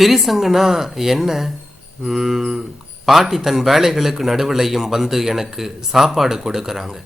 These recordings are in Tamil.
திரிசங்கனா என்ன? பாட்டி தன் வேலைகளுக்கு நடுவிலையும் வந்து எனக்கு சாப்பாடு கொடுக்குறாங்க.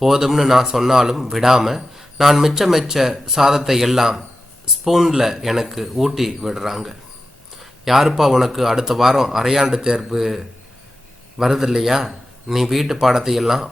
போதும்னு நான் சொன்னாலும் விடாமல் நான் மிச்ச மிச்ச சாதத்தை எல்லாம் ஸ்பூனில் எனக்கு ஊட்டி விடுறாங்க. யாருப்பா உனக்கு அடுத்த வாரம் அரையாண்டு தேர்வு வருது இல்லையா நீ வீட்டு பாடத்தை எல்லாம்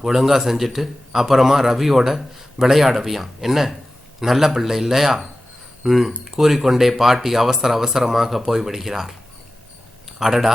செஞ்சுட்டு அப்புறமா ரவியோட விளையாடுவியாம். என்ன? நல்ல பிள்ளை இல்லையா? கூறிக்கொண்டே பாட்டி அவசர அவசரமாக போய்விடுகிறார். அடடா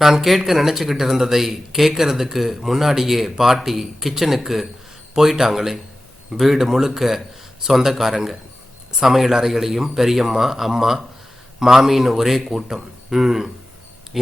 நான் கேட்க நினச்சிக்கிட்டு இருந்ததை கேட்கறதுக்கு முன்னாடியே பாட்டி கிச்சனுக்கு போயிட்டாங்களே. வீடு முழுக்க சொந்தக்காரங்க. சமையல் அறைகளையும் பெரியம்மா அம்மா மாமின்னு ஒரே கூட்டம். ம்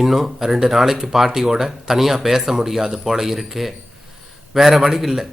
இன்னும் ரெண்டு நாளைக்கு பாட்டியோட தனியாக பேச முடியாது போல இருக்கே. வேற வழி இல்லை.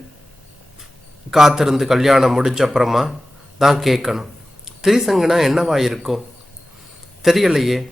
காத்திருந்து கல்யாணம் முடிச்சப்புறமா தான் கேட்கணும். திரிசங்கனா என்னவா இருக்கும்? தெரியலையே.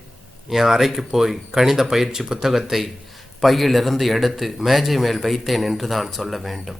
என் அறைக்கு போய் கணித பயிற்சி புத்தகத்தை பையிலிருந்து எடுத்து மேஜை மேல் வைத்தேன் என்று தான் சொல்ல வேண்டும்.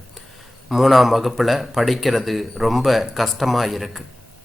மூணாம் வகுப்பில் படிக்கிறது ரொம்ப கஷ்டமாக இருக்கு.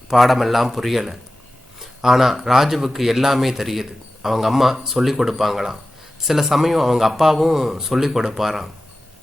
பாடமெல்லாம் புரியலை. ஆனால் ராஜுவுக்கு எல்லாமே தெரியுது. அவங்க அம்மா சொல்லி கொடுப்பாங்களாம். சில சமயம் அவங்க அப்பாவும் சொல்லி கொடுப்பாராம்.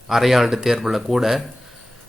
அரையாண்டு தேர்வில் கூட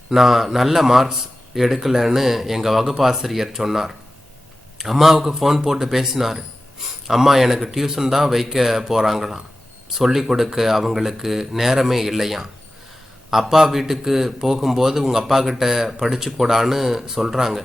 நான் நல்ல மார்க்ஸ் எடுக்கலைன்னு எங்கள் வகுப்பாசிரியர் சொன்னார். அம்மாவுக்கு ஃபோன் போட்டு பேசினார். அம்மா எனக்கு டியூஷன் தான் வைக்க போகிறாங்களாம் சொல்லி கொடுக்க அவங்களுக்கு நேரமே இல்லையாம். அப்பா வீட்டுக்கு போகும்போது உங்கள் அப்பா கிட்ட படிச்சுக்கூடான்னு சொல்கிறாங்க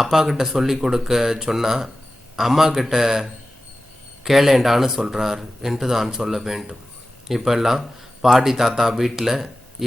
அப்பா கிட்ட சொல்லி கொடுக்க சொன்னால் அம்மா கிட்ட கேளேண்டான்னு சொல்கிறாரு என்று தான் சொல்ல வேண்டும். இப்போல்லாம் பாட்டி தாத்தா வீட்டில்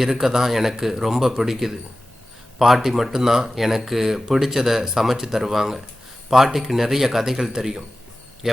இருக்க தான் எனக்கு ரொம்ப பிடிக்குது. பாட்டி மட்டும்தான் எனக்கு பிடிச்சதை சமைச்சு தருவாங்க. பாட்டிக்கு நிறைய கதைகள் தெரியும்.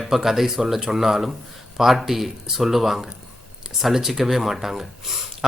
எப்போ கதை சொல்ல சொன்னாலும் பாட்டி சொல்லுவாங்க. சலிச்சிக்கவே மாட்டாங்க.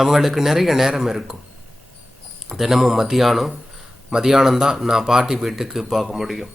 அவங்களுக்கு நிறைய நேரம் இருக்கும். தினமும் மதியானம் மதியானம்தான் நான் பாட்டி வீட்டுக்கு போக முடியும்.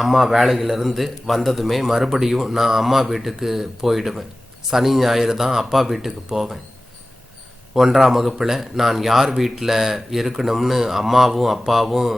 அம்மா வேலையிலிருந்து வந்ததுமே மறுபடியும் நான் அம்மா வீட்டுக்கு போயிடுவேன். சனி ஞாயிறு தான் அப்பா வீட்டுக்கு போவேன். ஒன்றாம் வகுப்பில் நான் யார் வீட்டில் இருக்கணும்னு அம்மாவும் அப்பாவும்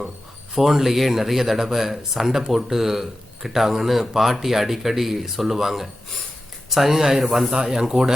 ஃபோன்லேயே நிறைய தடவை சண்டை போட்டு கிட்டாங்கன்னு பாட்டி அடிக்கடி சொல்லுவாங்க. சனி ஞாயிறு வந்தால் என் கூட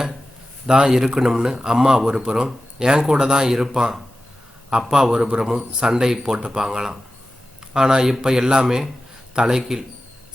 தான் இருக்கணும்னு அம்மா ஒரு புறம் என் கூட தான் இருப்பான் அப்பா ஒரு புறமும் சண்டை போட்டுப்பாங்களாம். ஆனால் இப்போ எல்லாமே தலைக்கீழ்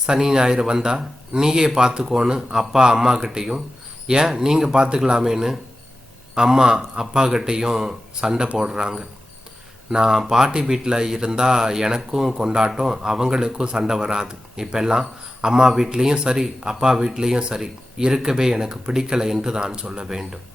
சனி ஞாயிறு வந்தால் நீயே பார்த்துக்கோன்னு அப்பா அம்மா கிட்டேயும் ஏன் நீங்கள் பார்த்துக்கலாமேன்னு அம்மா அப்பா கிட்டேயும் சண்டை போடுறாங்க. நான் பாட்டி வீட்டில் இருந்தால் எனக்கும் கொண்டாட்டம் அவங்களுக்கும் சண்டை வராது. இப்பெல்லாம் அம்மா வீட்லேயும் சரி அப்பா வீட்லேயும் சரி. இருக்கவே எனக்கு பிடிக்கல என்று தான் சொல்ல வேண்டும்.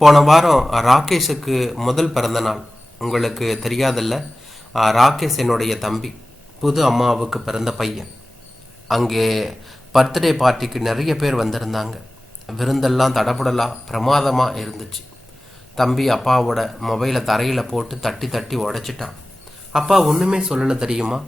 போன வாரம் ராகேஷுக்கு முதல் பிறந்த நாள் உங்களுக்கு தெரியாதல்ல? ராகேஷ் என்னுடைய தம்பி. புது அம்மாவுக்கு பிறந்த பையன். அங்கே பர்த்டே பார்ட்டிக்கு நிறைய பேர் வந்திருந்தாங்க. விருந்தெல்லாம் தடபுடலாக பிரமாதமாக இருந்துச்சு. தம்பி அப்பாவோட மொபைலை தரையில் போட்டு தட்டி தட்டி உடைச்சிட்டான். அப்பா ஒன்றுமே சொல்லலை தெரியுமா?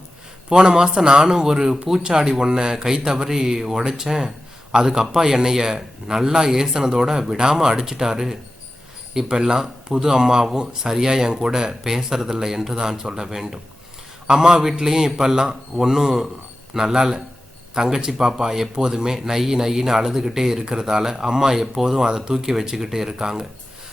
போன மாதம் நானும் ஒரு பூச்சாடி ஒன்றை கை தவறி உடைச்சேன். அதுக்கு அப்பா என்னைய நல்லா ஏசினதோட விடாமல் அடிச்சிட்டாரு. இப்பெல்லாம் புது அம்மாவும் சரியாக என் கூட பேசுறதில்ல என்று தான் சொல்ல வேண்டும். அம்மா வீட்லேயும் இப்பெல்லாம் ஒன்றும் நல்லா இல்லை. தங்கச்சி பாப்பா எப்போதுமே நை நையின்னு அழுதுகிட்டே இருக்கிறதால அம்மா எப்போதும் அதை தூக்கி வச்சுக்கிட்டே இருக்காங்க.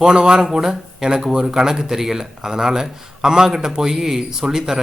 போன வாரம் கூட எனக்கு ஒரு கணக்கு தெரியலை. அதனால் அம்மா கிட்ட போய் சொல்லித்தர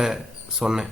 சொன்னேன்.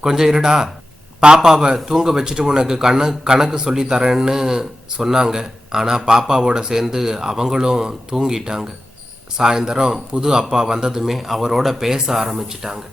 கொஞ்சம் இருடா. பாப்பாவை தூங்க வச்சுட்டு உனக்கு கண கணக்கு சொல்லித்தரேன்னு சொன்னாங்க. ஆனால் பாப்பாவோட சேர்ந்து அவங்களும் தூங்கிட்டாங்க. சாயந்தரம் புது அப்பா வந்ததுமே அவரோட பேச ஆரம்பிச்சிட்டாங்க.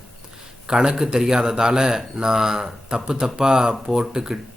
கணக்கு தெரியாததால் நான் தப்பு தப்பாக போட்டுக்கிட்டு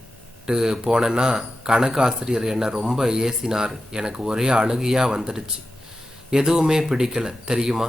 போனேன்னா கணக்கு ஆசிரியர் என்னை ரொம்ப ஏசினார். எனக்கு ஒரே அழுகையாக வந்துடுச்சு. எதுவுமே பிடிக்கல தெரியுமா?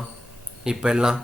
இப்பெல்லாம்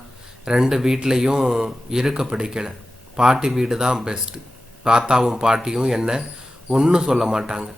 ரெண்டு வீட்லேயும் இருக்க பிடிக்கலை. பாட்டி வீடு தான் பெஸ்ட்டு தாத்தாவும் பாட்டியும் என்ன ஒன்றும் சொல்ல மாட்டாங்க.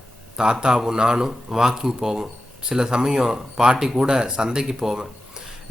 தாத்தாவும் நானும் வாக்கிங் போவோம். சில சமயம் பாட்டி கூட சந்தைக்கு போவேன்.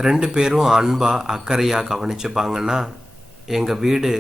ரெண்டு பேரும் அன்பாக அக்கறையாக கவனிச்சுப்பாங்கன்னா எங்கள் வீடு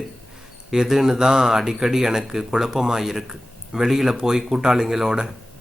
எதுன்னு தான் அடிக்கடி எனக்கு குழப்பமாக இருக்குது வெளியில் போய் கூட்டாளிங்களோட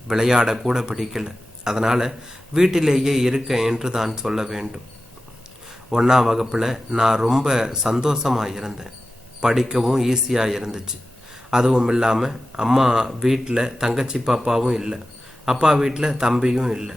விளையாட கூட பிடிக்கல. அதனால் வீட்டிலேயே இருக்கேன் என்று தான் சொல்ல வேண்டும். ஒன்றாம் வகுப்பில் நான் ரொம்ப சந்தோஷமாக இருந்தேன். படிக்கவும் ஈஸியாக இருந்துச்சு. அதுவும் இல்லாமல் அம்மா வீட்டில் தங்கச்சி பாப்பாவும் இல்லை. அப்பா வீட்டில் தம்பியும் இல்லை.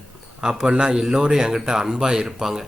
அப்போல்லாம் எல்லோரும் என்கிட்ட அன்பாக இருப்பாங்க.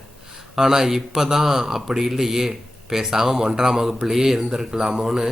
ஆனால் இப்போ தான் அப்படி இல்லையே. பேசாமல் ஒன்றாம் வகுப்புலேயே இருந்திருக்கலாமோன்னு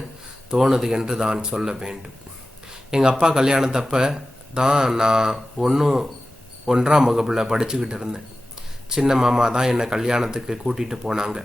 தோணுது என்று தான் சொல்ல வேண்டும். எங்கள் அப்பா கல்யாணத்தப்போ தான் நான் ஒன்றும் ஒன்றாம் வகுப்பில் படிச்சுக்கிட்டு இருந்தேன். சின்ன மாமா தான் என்னை கல்யாணத்துக்கு கூட்டிகிட்டு போனாங்க.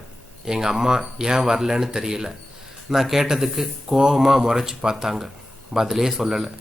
எங்கள் அம்மா ஏன் வரலன்னு தெரியல. நான் கேட்டதுக்கு கோபமாக முறைச்சி பார்த்தாங்க. பதிலே சொல்லலை.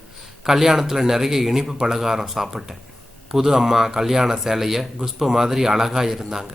கல்யாணத்தில் நிறைய இனிப்பு பலகாரம் சாப்பிட்டேன். புது அம்மா கல்யாண சேலையை குஷ்பு மாதிரி அழகாக இருந்தாங்க.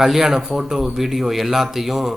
கல்யாண ஃபோட்டோ வீடியோ எல்லாத்தையும்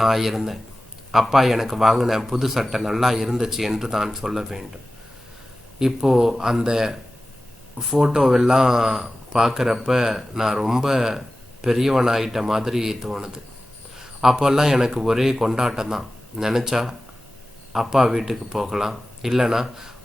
நான் இருந்தேன். அப்பா எனக்கு வாங்கின புது சட்டை நல்லா இருந்துச்சு என்று தான் சொல்ல வேண்டும். இப்போது அந்த ஃபோட்டோவெல்லாம் பார்க்குறப்ப நான் ரொம்ப பெரியவனாயிட்ட மாதிரி தோணுது. அப்போல்லாம் எனக்கு ஒரே கொண்டாட்டம் தான். நினச்சா அப்பா வீட்டுக்கு போகலாம். இல்லைன்னா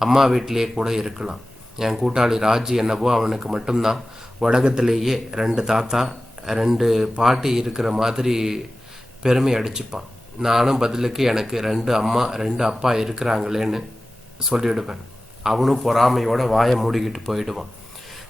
அம்மா வீட்டிலேயே கூட இருக்கலாம். என் கூட்டாளி ராஜ் என்னவோ அவனுக்கு மட்டும்தான். உலகத்திலேயே ரெண்டு தாத்தா ரெண்டு பாட்டி இருக்கிற மாதிரி பெருமை அடிச்சுப்பான். நானும் பதிலுக்கு எனக்கு ரெண்டு அம்மா ரெண்டு அப்பா இருக்கிறாங்களேன்னு சொல்லிவிடுவேன். அவனும் பொறாமையோட வாயை மூடிக்கிட்டு போயிடுவான்.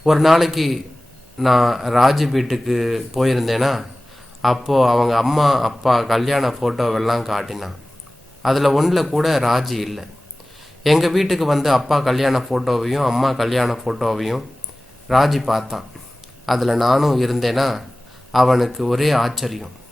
ஒரு நாளைக்கு நான் ராஜி வீட்டுக்கு போயிருந்தேன்னா அப்போது அவங்க அம்மா அப்பா கல்யாண ஃபோட்டோவெல்லாம் காட்டினான். அதில் ஒன்றில் கூட ராஜி இல்லை. எங்கள் வீட்டுக்கு வந்து அப்பா கல்யாண ஃபோட்டோவையும் அம்மா கல்யாண ஃபோட்டோவையும் ராஜி பார்த்தான். அதில் நானும் இருந்தேன்னா அவனுக்கு ஒரே ஆச்சரியம்.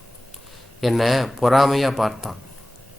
என்னை பொறாமையாக பார்த்தான்.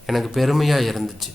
எனக்கு பெருமையாக இருந்துச்சு.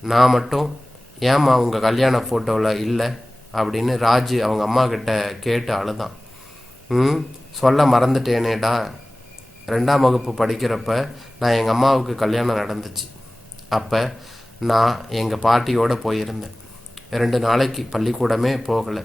நான் மட்டும் ஏம்மா உங்கள் கல்யாண ஃபோட்டோவில் இல்லை? அப்படின்னு ராஜு அவங்க அம்மா கிட்ட கேட்டு அழுதான். ம் சொல்ல மறந்துட்டேனேடா. ரெண்டாம் வகுப்பு படிக்கிறப்ப நான் எங்கள் அம்மாவுக்கு கல்யாணம் நடந்துச்சு. அப்போ நான் எங்கள் பாட்டியோடு போயிருந்தேன். ரெண்டு நாளைக்கு பள்ளிக்கூடமே போகலை.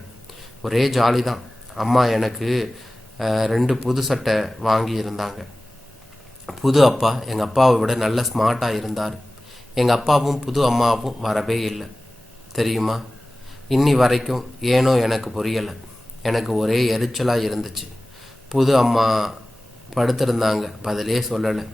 ஒரே ஜாலி தான் அம்மா எனக்கு ரெண்டு புது சட்டை வாங்கி இருந்தாங்க புது அப்பா எங்கள் அப்பாவை விட நல்ல ஸ்மார்ட்டாக இருந்தார். எங்கள் அப்பாவும் புது அம்மாவும் வரவே இல்லை. தெரியுமா? இன்னி வரைக்கும் ஏனோ எனக்கு புரியலை. எனக்கு ஒரே எரிச்சலாக இருந்துச்சு. புது அம்மா படுத்திருந்தாங்க. பதிலே சொல்லலை.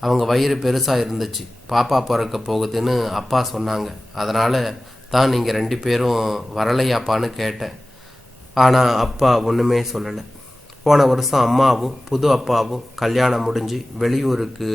அவங்க வயிறு பெருசாக இருந்துச்சு. பாப்பா பிறக்க போகுதுன்னு அப்பா சொன்னாங்க. அதனால் தான் நீங்கள் ரெண்டு பேரும் வரலையாப்பான்னு கேட்டேன். ஆனால் அப்பா ஒன்றுமே சொல்லலை. போன வருஷம் அம்மாவும் புது அப்பாவும் கல்யாணம் முடிஞ்சு வெளியூருக்கு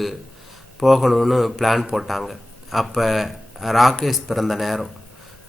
போகணும்னு பிளான் போட்டாங்க. அப்போ ராகேஷ் பிறந்த நேரம்.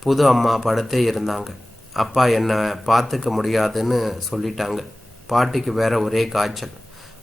புது அம்மா படுத்தே இருந்தாங்க. அப்பா என்னை பார்த்துக்க முடியாதுன்னு சொல்லிட்டாங்க. பாட்டிக்கு வேற ஒரே காய்ச்சல்.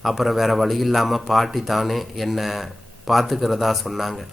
அப்புறம் வேற வழி இல்லாமல் பாட்டி தானே என்னை பார்த்துக்கிறதா சொன்னாங்க.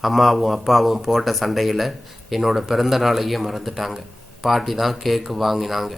அம்மாவும் அப்பாவும் போட்ட சண்டையில் என்னோட பிறந்த நாளையே மறந்துட்டாங்க. பாட்டி தான் கேக்கு வாங்கினாங்க.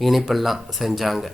இனிப்பெல்லாம் செஞ்சாங்க.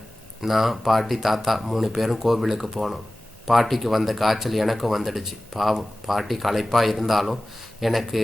நான் பாட்டி தாத்தா மூணு பேரும் கோவிலுக்கு போனோம். பாட்டிக்கு வந்த காய்ச்சல் எனக்கும் வந்துடுச்சு. பாவம் பாட்டி களைப்பாக இருந்தாலும் எனக்கு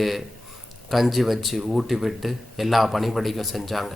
கஞ்சி வச்சு ஊட்டி விட்டு எல்லா பணிபடிக்கும் செஞ்சாங்க.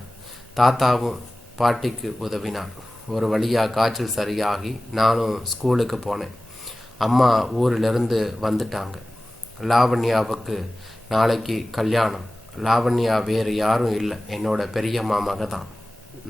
தாத்தாவும் பாட்டிக்கு உதவினார். ஒரு வழியாக காய்ச்சல் சரியாகி நானும் ஸ்கூலுக்கு போனேன். அம்மா ஊரிலிருந்து வந்துட்டாங்க. லாவண்யாவுக்கு நாளைக்கு கல்யாணம். லாவண்யா வேறு யாரும் இல்லை. என்னோட பெரியம்மா மக தான்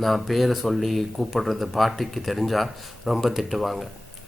நான் பேரை சொல்லி கூப்பிடுறது பாட்டிக்கு தெரிஞ்சால் ரொம்ப திட்டுவாங்க.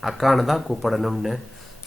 அக்கானு தான் கூப்பிடணும்னு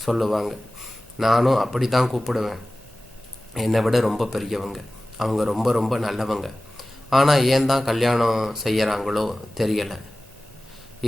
சொல்லுவாங்க. நானும் அப்படி தான் கூப்பிடுவேன். என்னை விட ரொம்ப பெரியவங்க. அவங்க ரொம்ப ரொம்ப நல்லவங்க. ஆனால் ஏன் தான் கல்யாணம் செய்கிறாங்களோ தெரியலை.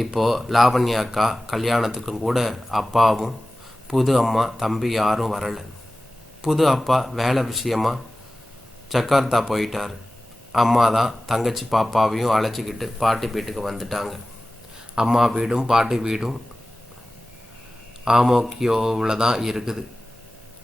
இப்போது லாவண்யா அக்கா கல்யாணத்துக்கும் கூட அப்பாவும் புது அம்மா தம்பி யாரும் வரலை. புது அப்பா வேலை விஷயமா ஜக்கார்த்தா போயிட்டார். அம்மா தான் தங்கச்சி பாப்பாவையும் அழைச்சிக்கிட்டு பாட்டி வீட்டுக்கு வந்துட்டாங்க. அம்மா வீடும் பாட்டி வீடும் ஆமோக்கியோவில் தான் இருக்குது.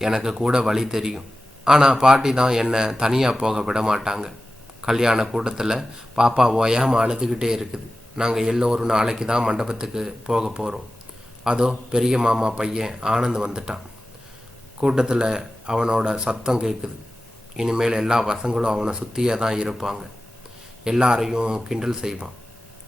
எனக்கு கூட வழி தெரியும். ஆனால் பாட்டி தான் என்னை தனியாக போக விட மாட்டாங்க. கல்யாண கூட்டத்தில் பாப்பா ஓயாமல் அழுதுகிட்டே இருக்குது. நாங்கள் எல்லோரும் நாளைக்கு தான் மண்டபத்துக்கு போக போகிறோம் அதோ பெரிய மாமா பையன் ஆனந்த் வந்துட்டான். கூட்டத்தில் அவனோட சத்தம் கேட்குது இனிமேல் எல்லா பசங்களும் அவனை சுற்றியே தான் இருப்பாங்க. எல்லாரையும் கிண்டல் செய்வான்.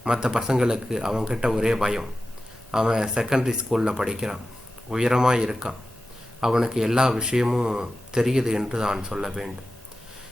மற்ற பசங்களுக்கு அவன்கிட்ட ஒரே பயம். அவன் செகண்டரி ஸ்கூலில் படிக்கிறான். உயரமாக இருக்கான். அவனுக்கு எல்லா விஷயமும் தெரியுது என்று நான் சொல்ல வேண்டும்.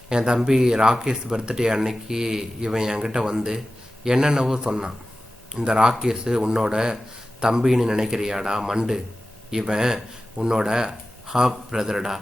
என் தம்பி ராகேஷ் பர்த்டே அன்னைக்கு இவன் என்கிட்ட வந்து என்னென்னவோ சொன்னான். இந்த ராகேஷ் உன்னோட தம்பின்னு நினைக்கிறியாடா? மண்டு. இவன் உன்னோட ஹாப் பிரதர்டா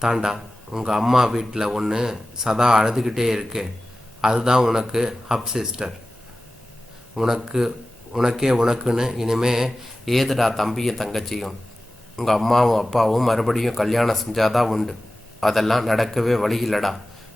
தாண்டா. உங்கள் அம்மா வீட்டில் ஒன்று சதா அழுதுகிட்டே இருக்கே அதுதான் உனக்கு ஹப் சிஸ்டர் உனக்கு உனக்கே உனக்குன்னு இனிமே ஏதுடா தம்பியும் தங்கச்சியும்? உங்கள் அம்மாவும் அப்பாவும் மறுபடியும் கல்யாணம் செஞ்சாதான் உண்டு. அதெல்லாம் நடக்கவே வழி இல்லடா.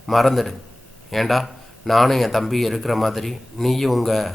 மறந்துடு. ஏண்டா? நானும் என் தம்பி இருக்கிற மாதிரி நீயும் உங்கள்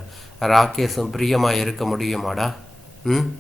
ராகேஷும் பிரியமாக இருக்க முடியுமாடா? ம்?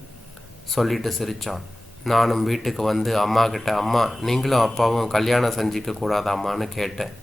சொல்லிட்டு சிரிச்சான். நானும் வீட்டுக்கு வந்து அம்மா கிட்ட அம்மா நீங்களும் அப்பாவும் கல்யாணம் செஞ்சுக்க கூடாதாம்மான்னு கேட்டேன்.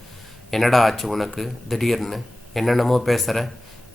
என்னடா ஆச்சு உனக்கு? திடீர்னு? என்னென்னமோ பேசுகிற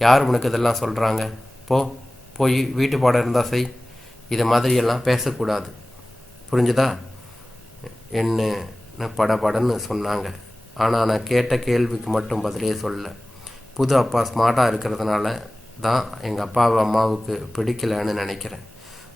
யார் உனக்கு இதெல்லாம் சொல்கிறாங்க போ போய் வீட்டு பாடம் இருந்தால் செய். இது மாதிரியெல்லாம் பேசக்கூடாது. புரிஞ்சுதா? என்ன படபடன்னு சொன்னாங்க. ஆனால் நான் கேட்ட கேள்விக்கு மட்டும் பதிலே சொல்ல புது அப்பா ஸ்மார்ட்டாக இருக்கிறதுனால தான் எங்கள் அப்பாவை அம்மாவுக்கு பிடிக்கலன்னு நினைக்கிறேன்.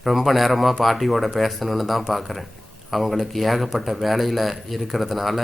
ரொம்ப நேரமாக பாட்டியோட பேசணும்னு தான் பார்க்குறேன் அவங்களுக்கு ஏகப்பட்ட வேலையில் இருக்கிறதுனால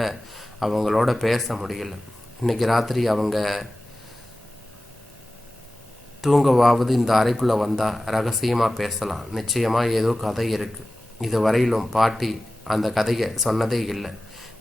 அவங்களோட பேச முடியல. இன்னைக்கு ராத்திரி அவங்க தூங்கவாவது இந்த அறைக்குள்ளே வந்தால் ரகசியமாக பேசலாம். நிச்சயமாக ஏதோ கதை இருக்குது இது வரையிலும் பாட்டி அந்த கதையை சொன்னதே இல்லை.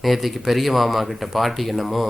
நேற்றுக்கு பெரிய மாமா கிட்ட பாட்டி என்னமோ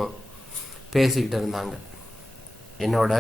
பேசிக்கிட்டு இருந்தாங்க. என்னோட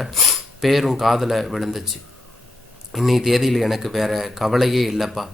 பேரும் காதில் விழுந்துச்சு. இன்னை தேதியில் எனக்கு வேற கவலையே இல்லைப்பா.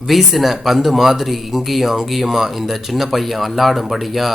வீசின பந்து மாதிரி இங்கேயும் அங்கேயுமா இந்த சின்ன பையன் அல்லாடும்படியா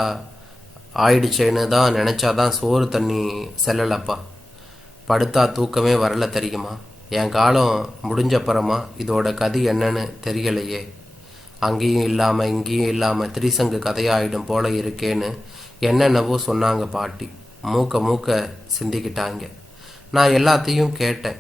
ஆயிடுச்சேன்னு தான் நினச்சாதான் சோறு தண்ணி செல்லலப்பா. படுத்தா தூக்கமே வரல தெரியுமா? என் காலம் முடிஞ்சப்புறமா இதோட கதி என்னன்னு தெரியலையே. அங்கேயும் இல்லாமல் இங்கேயும் இல்லாமல் திரிசங்கு கதையாயிடும் போல இருக்கேன்னு என்னென்னவோ சொன்னாங்க பாட்டி. மூக்க மூக்க சிந்திக்கிட்டாங்க. நான் எல்லாத்தையும் கேட்டேன்.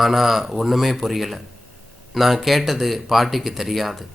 ஆனால் ஒன்றுமே புரியலை. நான் கேட்டது பாட்டிக்கு தெரியாது.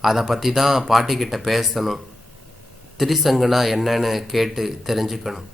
அதை பற்றி தான் பாட்டிக்கிட்ட பேசணும். திரிசங்குனா என்னன்னு கேட்டு தெரிஞ்சுக்கணும்.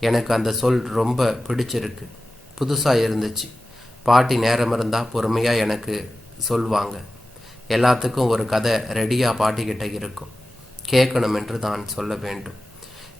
எனக்கு அந்த சொல் ரொம்ப பிடிச்சிருக்கு. புதுசாக இருந்துச்சு. பாட்டி நேரம் இருந்தால் பொறுமையாக எனக்கு சொல்வாங்க. எல்லாத்துக்கும் ஒரு கதை ரெடியாக பாட்டிக்கிட்ட இருக்கும். கேட்கணும் என்று தான் சொல்ல வேண்டும்.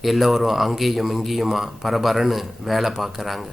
எல்லோரும் அங்கேயும் இங்கேயுமா பரபரன்னு வேலை பார்க்குறாங்க.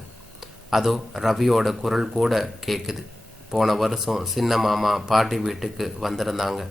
அதோ ரவியோட குரல் கூட கேட்குது போன வருஷம் சின்ன மாமா பாட்டி வீட்டுக்கு வந்திருந்தாங்க.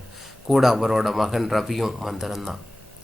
கூட அவரோட மகன் ரவியும் வந்திருந்தான்.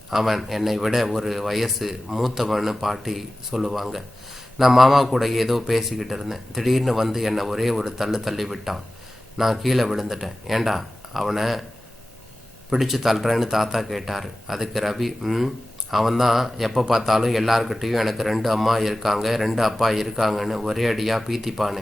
அவன் என்னை விட ஒரு வயசு மூத்தவன்னு பாட்டி சொல்லுவாங்க. நான் மாமா கூட ஏதோ பேசிக்கிட்டு இருந்தேன். திடீர்னு வந்து என்னை ஒரே ஒரு தள்ளு தள்ளி விட்டான். நான் கீழே விழுந்துட்டேன். ஏண்டா அவனை பிடிச்சு தள்ளுறேன்னு தாத்தா கேட்டார். அதுக்கு ரவி ம் அவன்தான் எப்போ பார்த்தாலும் எல்லாருக்கிட்டேயும் எனக்கு ரெண்டு அம்மா இருக்காங்க ரெண்டு அப்பா இருக்காங்கன்னு ஒரே அடியாக பீத்திப்பானு.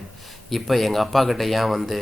இப்போ எங்கள் அப்பா கிட்ட ஏன் வந்து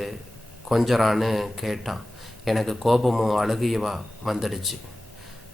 கொஞ்சரான்னு கேட்டான். எனக்கு கோபமும் அழுகியவா வந்துடுச்சு.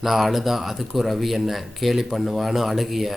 நான் அழுதா அதுக்கும் ரவி என்னை கேலி பண்ணுவான்னு அழுகிய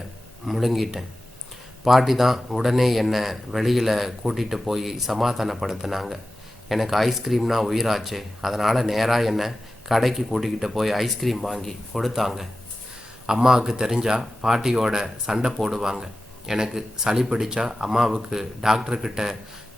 முழுங்கிட்டேன். பாட்டி தான் உடனே என்னை வெளியில் கூட்டிகிட்டு போய் சமாதானப்படுத்தினாங்க. எனக்கு ஐஸ்கிரீம்னா உயிராச்சு. அதனால் நேராக என்னை கடைக்கு கூட்டிக்கிட்டு போய் ஐஸ்கிரீம் வாங்கி கொடுத்தாங்க. அம்மாவுக்கு தெரிஞ்சால் பாட்டியோட சண்டை போடுவாங்க. எனக்கு சளி பிடிச்சா அம்மாவுக்கு டாக்டர்கிட்ட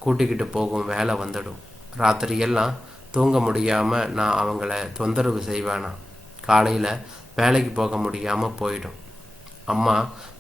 கூட்டிக்கிட்டு போகும் வேலை வந்துடும். ராத்திரியெல்லாம் தூங்க முடியாமல் நான் அவங்கள தொந்தரவு செய்வேனா? காலையில் வேலைக்கு போக முடியாமல் போயிடும். அம்மா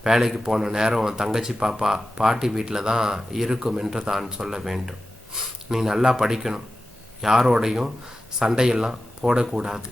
வேலைக்கு போன நேரம் தங்கச்சி பாப்பா பாட்டி வீட்டில் தான் இருக்கும் என்று தான் சொல்ல வேண்டும். நீ நல்லா படிக்கணும். யாரோடையும் சண்டையெல்லாம் போடக்கூடாது.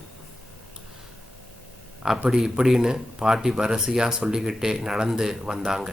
அப்படி இப்படின்னு பாட்டி வரிசையாக சொல்லிக்கிட்டே நடந்து வந்தாங்க.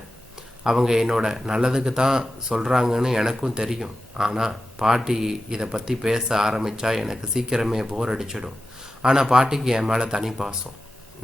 அவங்க என்னோட நல்லதுக்கு தான் சொல்கிறாங்கன்னு எனக்கும் தெரியும். ஆனால் பாட்டி இதை பற்றி பேச ஆரம்பித்தா எனக்கு சீக்கிரமே போர் அடிச்சிடும். ஆனால் பாட்டிக்கு என் மேலே தனி பாசம்.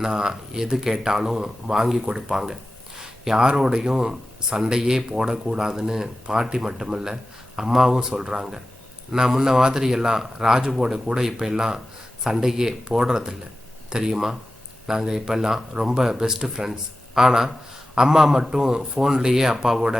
நான் எது கேட்டாலும் வாங்கி கொடுப்பாங்க. யாரோடையும் சண்டையே போடக்கூடாதுன்னு பாட்டி மட்டுமல்ல அம்மாவும் சொல்கிறாங்க நான் முன்ன மாதிரி எல்லாம் ராஜுவோட கூட இப்போ எல்லாம் சண்டையே போடுறதில்ல. தெரியுமா? நாங்கள் இப்போல்லாம் ரொம்ப பெஸ்ட்டு ஃப்ரெண்ட்ஸ் ஆனால் அம்மா மட்டும் ஃபோன்லேயே அப்பாவோட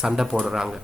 சண்டை போடுறாங்க.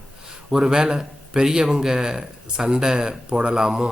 ஒருவேளை பெரியவங்க சண்டை போடலாமோ?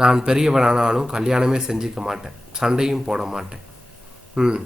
நான் பெரியவனானாலும் கல்யாணமே செஞ்சுக்க மாட்டேன். சண்டையும் போட மாட்டேன். ம்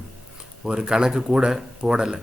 ஒரு கணக்கு கூட போடலை.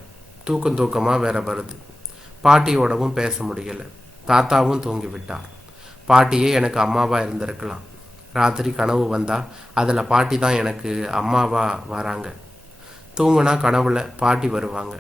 தூக்கம் தூக்கமாக வேற வருது. பாட்டியோடவும் பேச முடியலை. தாத்தாவும் தூங்கி விட்டார். பாட்டியே எனக்கு அம்மாவாக இருந்திருக்கலாம். ராத்திரி கனவு வந்தால் அதில் பாட்டி தான் எனக்கு அம்மாவாக வராங்க. தூங்குனா கனவுல பாட்டி வருவாங்க.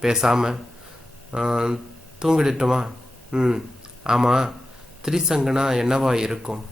பேசாமல் தூங்கிடட்டுமா? ம். ஆமாம் திரிசங்கனா என்னவா இருக்கும்?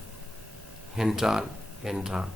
என்றாள் என்றான்.